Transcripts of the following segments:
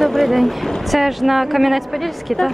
Добрий день. Це ж на Кам'янець-Подільський, так?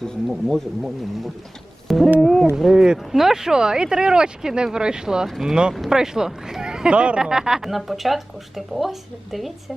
Це ж мо- може, мо- ні, не може. Привіт. Ну що, і три рочки не пройшло. Ну, Пройшло. дарно. На початку ж типу, ось, дивіться.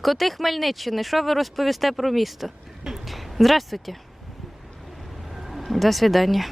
Коти Хмельниччини, що ви розповісте про місто? Здравствуйте. До свидання.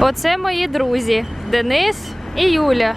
Оце мої друзі Денис і Юля.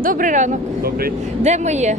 Добрий ранок. Добрий. Де ми є?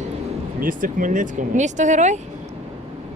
В місті Хмельницькому. Місто Герой?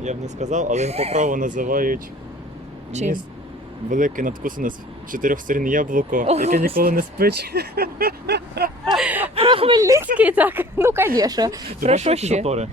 Я б не сказав, але по праву називають Чим? міст велике надкусане з чотирьох сторін яблуко, О, яке ніколи не спить. Про Хмельницький так. Ну, звісно. Ти Про бачиш, що які ще? затори?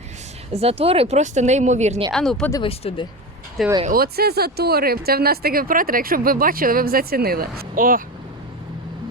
Затори просто неймовірні. Ану, подивись туди. Диви, оце затори. Це в нас такий оператор. Якщо б ви бачили, ви б зацінили. О!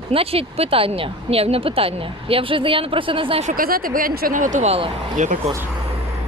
Значить, питання. Ні, не питання. Я вже я просто не знаю, що казати, бо я нічого не готувала. Я також.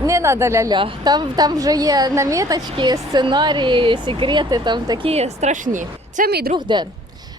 Не надо ля-ля. Там, там вже є наміточки, сценарії, секрети, там такі страшні. Це мій друг Ден.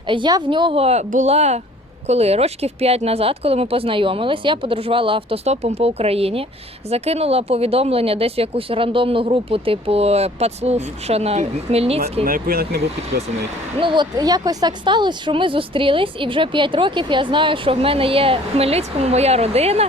Я в нього була коли років 5 назад, коли ми познайомились, я подорожувала автостопом по Україні, закинула повідомлення десь в якусь рандомну групу, типу Пацлушана Хмельницький. На, на яку я не був підписаний. Ну от якось так сталося, що ми зустрілись, і вже 5 років я знаю, що в мене є в Хмельницькому моя родина.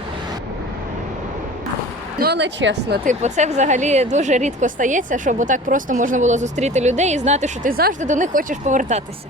Ну але чесно, типу, це взагалі дуже рідко стається, щоб отак просто можна було зустріти людей і знати, що ти завжди до них хочеш повертатися.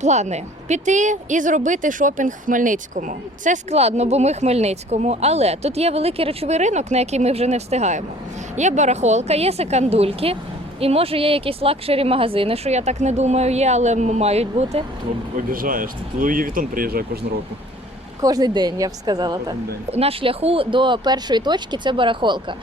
Плани піти і зробити шопінг в Хмельницькому. Це складно, бо ми в Хмельницькому, але тут є великий речовий ринок, на який ми вже не встигаємо. Є барахолка, є секандульки, і може є якісь лакшері магазини, що я так не думаю, є, але мають бути. Ти обіжаєш. Тут Луї Вітон приїжджає кожного року. Кожний день, я б сказала так. День. На шляху до першої точки це барахолка.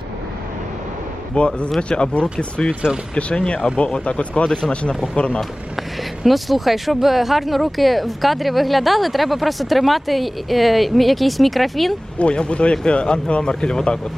Бо зазвичай або руки суються в кишені, або отак от складаються, наче на похоронах. Ну слухай, щоб гарно руки в кадрі виглядали, треба просто тримати е, якийсь мікрофін. О, я буду як е, Ангела Меркель, отак от.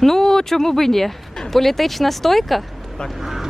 Ну чому би ні? Політична стойка? Так.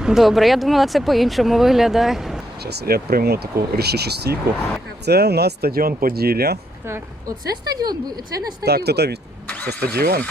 Добре, я думала, це по-іншому виглядає. Зараз я прийму таку рішучу стійку. Це у нас стадіон Поділля. Так, оце стадіон, бу- це не стадіон. Так, тут від- це стадіон.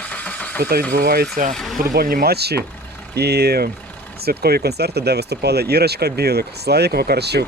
Тут відбуваються футбольні матчі і святкові концерти, де виступали Ірочка Білик, Славік Вакарчук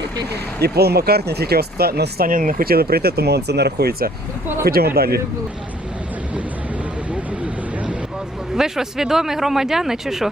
і Пол Маккартні, тільки оста... на останнє не хотіли прийти, тому це не рахується. Ходімо далі. Ви що, свідомі громадяни чи що?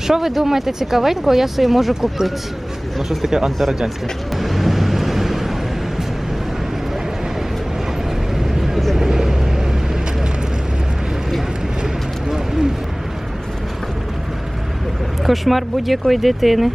Що ви думаєте цікавенького, я собі можу купити? Ну щось таке антирадянське. Кошмар будь-якої дитини.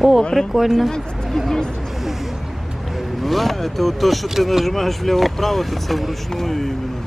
О, прикольно. Ну да, это вот то, что ты нажимаешь влево-вправо, то це вручную именно.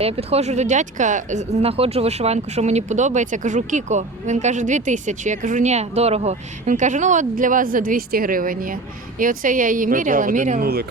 Я підходжу до дядька, знаходжу вишиванку, що мені подобається. Кажу, Кіко. Він каже, дві тисячі. Я кажу, ні, дорого. Він каже, ну от для вас за 200 гривень є. І оце я її міряла, міряла.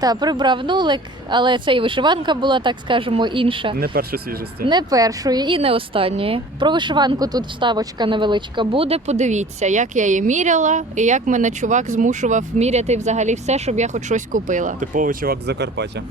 Та прибрав нулик, але це і вишиванка була, так скажемо, інша. Не першої свіжості. Не першої і не останньої. Про вишиванку тут вставочка невеличка буде. Подивіться, як я її міряла, і як мене чувак змушував міряти взагалі все, щоб я хоч щось купила. Типовий чувак з Закарпаття.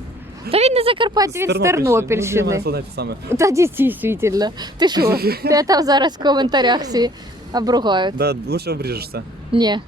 Та він не Закарпаття, він з Ну, Тернопільщини. саме. Та дійсно. Ти що? Я там зараз в коментарях всі обругають. Да, лучше обріжешся. Ні.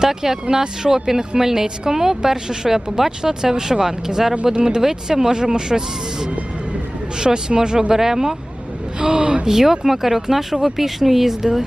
Так як в нас шопінг в Хмельницькому, перше, що я побачила, це вишиванки. Зараз будемо дивитися, можемо щось. Щось може оберемо. Йок, Макарьок, нашу в їздили.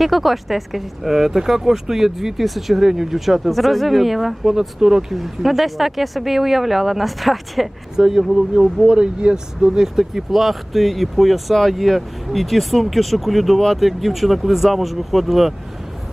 Скільки коштує, скажіть? Е, така коштує 2000 гривень, дівчата. Це є понад 100 років. Ну, десь так я собі і уявляла насправді. Це є головні убори, є до них такі плахти, і пояса є, і ті сумки, що колядувати, як дівчина, коли замуж виходила,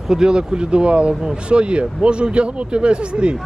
ходила, колядувала. Ну, все є. Можу вдягнути весь стрій.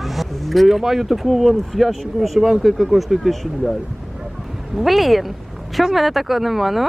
Ну, Я маю таку вон в ящику вишиванку, яка коштує 1000 долярів. Блін, чому в мене такого нема? Ну?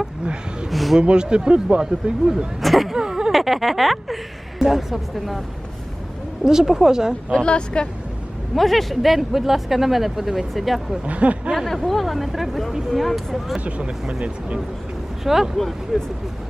Ви можете придбати, то й буде. Собственно. Дуже похоже. А. Будь ласка. Можеш, Ден, будь ласка, на мене подивитися, дякую. Я не гола, не треба стіснятися. Бачиш, що не Хмельницький. Що?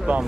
Там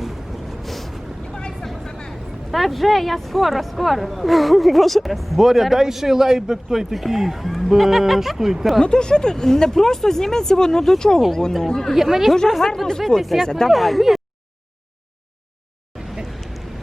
Та вже я скоро, скоро. Боже. Боря, дай ще й лейбек той такий б, штуй. Ну то що тут не просто зніметься воно до чого воно? Я- Мені Дуже просто гарно подивитися, як воно. давай.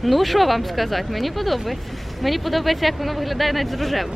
Ну що вам сказати? Мені подобається. Мені подобається, як воно виглядає навіть з рожевим.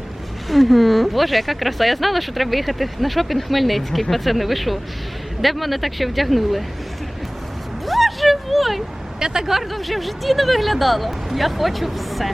Угу. Боже, яка краса. Я знала, що треба їхати на шопінг Хмельницький, пацани, ви що? Де б мене так ще вдягнули? Боже мой! Я так гарно вже в житті не виглядала. Я хочу все.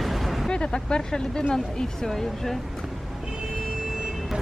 Чуєте, так перша людина і все, і вже.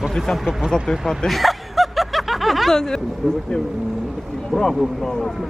Офіціантка позатої хати.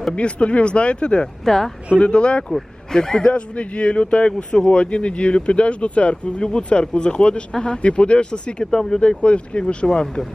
А Місто Львів знаєте де? Да. Що недалеко. Як підеш в неділю, так як сьогодні, неділю, підеш до церкви, в будь-яку церкву заходиш Ага. і подивишся, скільки там людей ходить в таких вишиванках.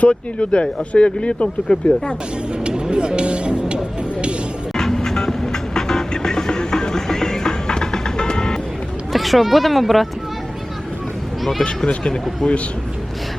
Сотні людей, а ще як літом, то капець. Так що, будемо брати? Ну ти ж книжки не купуєш.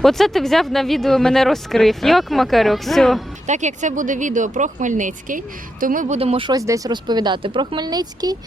Оце ти взяв на відео, мене розкрив. Йок макарок, все. Так як це буде відео про Хмельницький, то ми будемо щось десь розповідати про Хмельницький,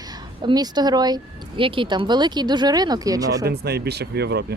місто герой. Який там великий дуже ринок є, Ну, чи один що? з найбільших в Європі.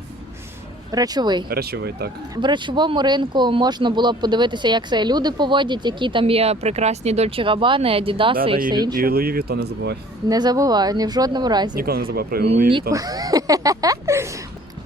Речовий. Речовий, так. В речовому ринку можна було б подивитися, як це люди поводять, які там є прекрасні Дольче Габани, Адідаси Да, да, і все і, і. Луї Віто не забувай. Не забуваю, ні в жодному разі. Ніколи не забувай про Луї Ніко- Віто.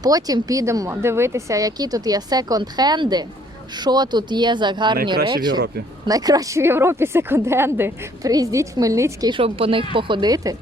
Потім підемо дивитися, які тут є секонд-хенди, що тут є за гарні Найкраще речі. в Європі. Найкращі в Європі секонд-хенди. Приїздіть в Хмельницький, щоб по них походити.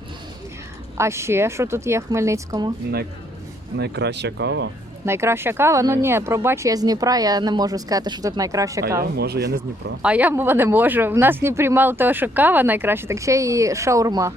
А ще що тут є в Хмельницькому? Най... Найкраща кава. Найкраща кава? Ну ні, пробач, я з Дніпра, я не можу сказати, що тут найкраща А кава. я можу, я не з Дніпра. А я мова не можу. В нас в Дніпрі мало того, що кава найкраща, так ще і шаурма.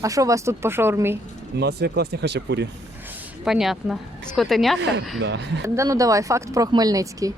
А що у вас тут по шаурмі? У нас є класні хачапурі. Понятно. Скотеняка? Да. Да ну давай, факт про Хмельницький.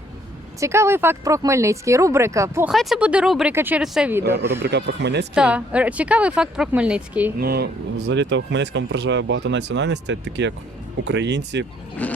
Цікавий факт про Хмельницький. Рубрика. По- Хай це буде рубрика через це відео. Е, Рубрика про Хмельницький. Так, р- цікавий факт про Хмельницький. Ну, взагалі-то в Хмельницькому проживає багато національностей, такі як українці,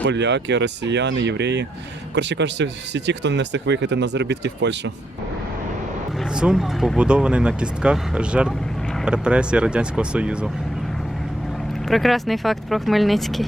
поляки, росіяни, євреї. Коротше кажучи, всі ті, хто не встиг виїхати на заробітки в Польщу. ЦУМ побудований на кістках жертв репресій Радянського Союзу. Прекрасний факт про Хмельницький.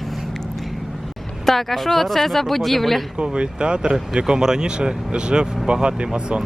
Так, а що це за будівля? ляльковий театр, в якому раніше жив багатий масон.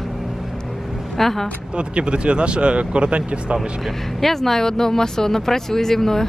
Ага. То такі будуть е, знаєш, е, коротенькі вставочки. Я знаю одного масона, працює зі мною.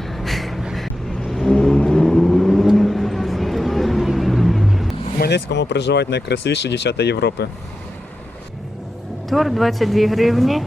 В Хмельницькому проживають найкрасивіші дівчата Європи. Торт 22 гривні.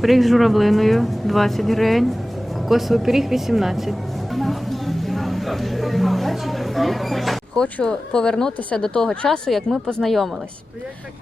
Пиріг з журавлиною 20 гривень. Кокосовий пиріг 18. Хочу повернутися до того часу, як ми познайомились.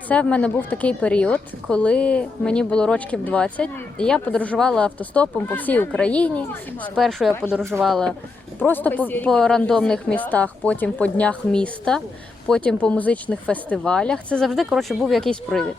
Це в мене був такий період, коли мені було років 20, і я подорожувала автостопом по всій Україні. Спершу я подорожувала просто по, по рандомних містах, потім по днях міста, потім по музичних фестивалях. Це завжди коротше був якийсь привід.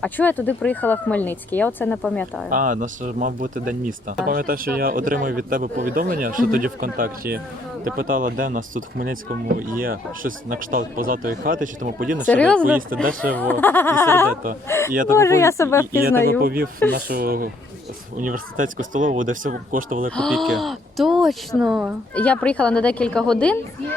А чого я туди приїхала в Хмельницький? Я оце не пам'ятаю. А, у нас мав бути день міста. Я пам'ятаю, що я отримав від тебе повідомлення, що тоді ВКонтакті ти питала, де в нас тут в Хмельницькому є щось на кшталт позатої хати чи тому подібне, щоб поїсти дешево і сердито. І я Боже, я себе і- і я тебе повів нашого. нашу університетську столову, де все коштувало копійки. Точно! Я приїхала на декілька годин,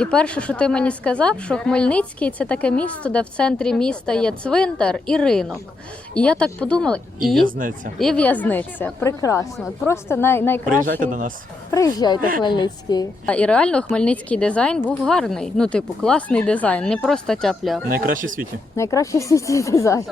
і перше, що ти мені сказав, що Хмельницький це таке місто, де в центрі міста є цвинтар і ринок. І я так подумала, І і, в'язниця. і в'язниця. Прекрасно. Просто най, найкраще. Приїжджайте до нас. Приїжджайте, Хмельницький. А і реально хмельницький дизайн був гарний. Ну, типу, класний дизайн, не просто тяп-ляп. Найкраще в світі. Найкращий в світі дизайн.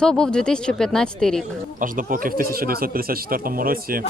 То був 2015 рік. Аж допоки в 1954 році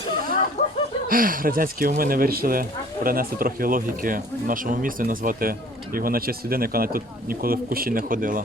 радянські уми не вирішили принести трохи логіки в нашому місту і назвати його на честь людини, яка тут ніколи в кущі не ходила.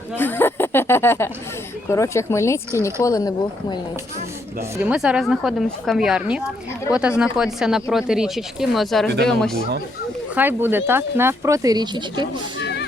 Коротше, Хмельницький ніколи не був Хмельницьким. Да. Ми зараз знаходимося в кав'ярні. Кота знаходиться напроти річечки. Ми зараз Підемо дивимося. Буга. Хай буде так, навпроти річечки.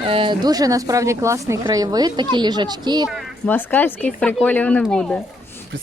Е, дуже насправді класний краєвид, такі ліжачки. Москальських приколів не буде.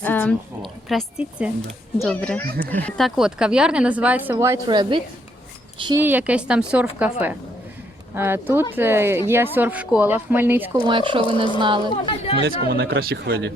Ем, Простите? Добре. Так от, кав'ярня називається White Rabbit чи якесь там серф-кафе. Е, Тут е, є серф-школа в Хмельницькому, якщо ви не знали. В Хмельницькому найкращі хвилі.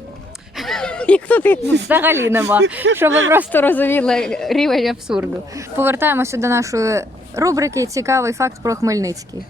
Їх тут і взагалі нема. Щоб ви просто розуміли рівень абсурду. Повертаємося до нашої рубрики Цікавий факт про Хмельницький.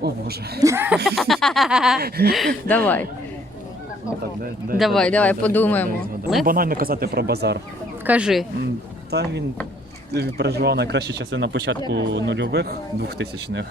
О боже. Давай. Так, дай, дай, Давай, давай, подумаємо. Ну, банально казати про базар. Кажи. М, Та він переживав найкращі часи на початку нульових, двохтисячних.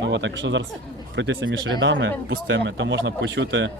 Ну от, якщо зараз пройтися між рядами пустими, то можна почути,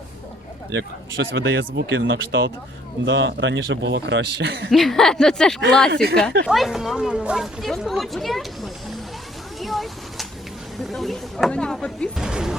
як щось видає звуки на кшталт. Да, раніше було краще. Ну це ж класика.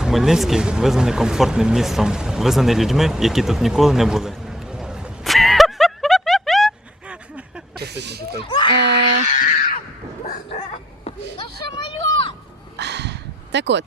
Хмельницький визнаний комфортним містом, визнаний людьми, які тут ніколи не були. Так от,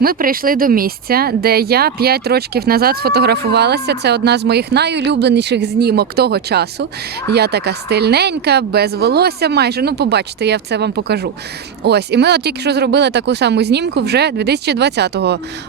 ми прийшли до місця, де я 5 років назад сфотографувалася. Це одна з моїх найулюбленіших знімок того часу. Я така стильненька, без волосся майже. Ну, побачите, я це вам покажу. Ось, і ми от тільки що зробили таку саму знімку вже 2020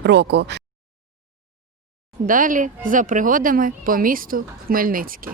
року. Далі за пригодами по місту Хмельницький.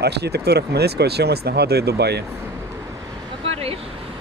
Архітектура Хмельницького чимось нагадує Дубаї.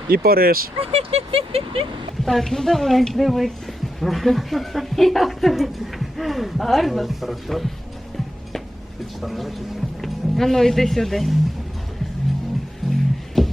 І Париж. Так, ну давай, дивись. Як тобі? Гарно. Хорошо. А ну йди сюди.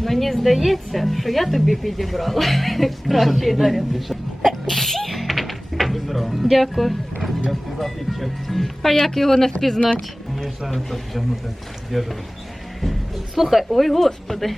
Мені здається, що я тобі підібрала. Кращий. Здорово. Дякую. Я сказав і чек. А як його не впізнати? Мені ще це втягнути. Слухай, ой господи.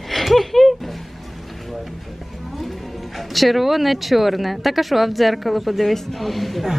Червоне, чорне. Так а що, а в дзеркало подивись.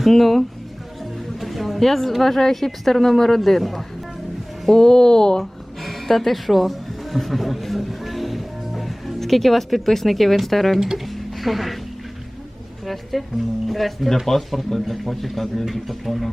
Ну. Я вважаю хіпстер номер один. О, та ти що? Скільки у вас підписників в інстаграмі? Здрасте. Здрасте. Для паспорта, для фотика, для диктофона.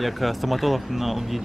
Як е, стоматолог на обіді.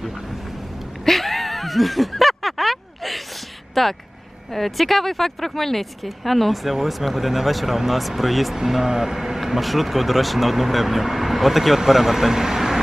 Так. Е, Цікавий факт про Хмельницький. Ану. Після 8 години вечора у нас проїзд на маршрутку дорожче на одну гривню. От такий от перевертень.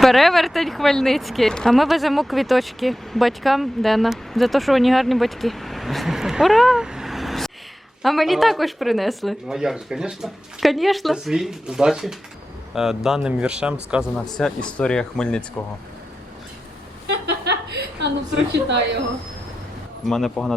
Перевертень Хмельницький. А ми веземо квіточки батькам Дена за те, що вони гарні батьки. Ура! А мені також принесли. Ну а як же, звісно. Звісно. свій, удачі. Е, Даним віршем сказана вся історія Хмельницького. А ну прочитай його. У мене погана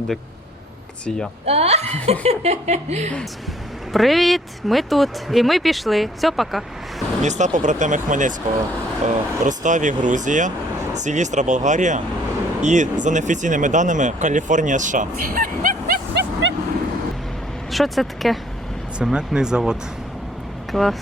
дикція. Привіт, ми тут. І ми пішли. Все, пока. Міста побратими Хмельницького. Е, Руставі, Грузія, Сілістра, Болгарія і за неофіційними даними Каліфорнія, США. Що це таке? Цементний завод. Клас.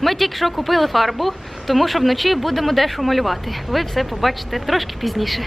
Ми тільки що купили фарбу, тому що вночі будемо дещо малювати. Ви все побачите трошки пізніше.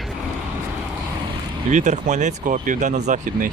Вітер Хмельницького південно-західний.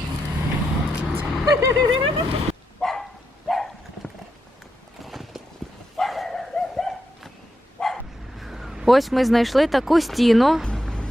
Ось ми знайшли таку стіну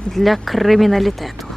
для криміналітету.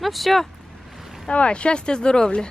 Ну все, давай, щастя, здоров'я.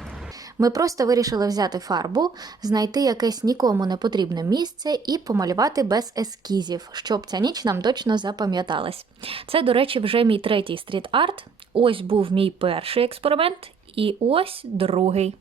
Ми просто вирішили взяти фарбу, знайти якесь нікому не потрібне місце і помалювати без ескізів, щоб ця ніч нам точно запам'яталась. Це, до речі, вже мій третій стріт-арт. Ось був мій перший експеримент, і ось другий.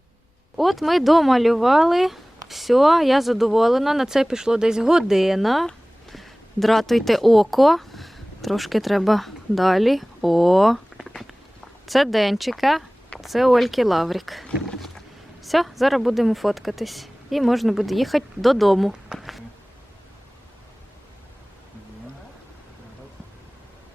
От ми домалювали. Все, я задоволена. На це пішло десь година. Дратуйте око. Трошки треба далі. О. Це Денчика, це Ольки Лаврік. Все, зараз будемо фоткатись. І можна буде їхати додому.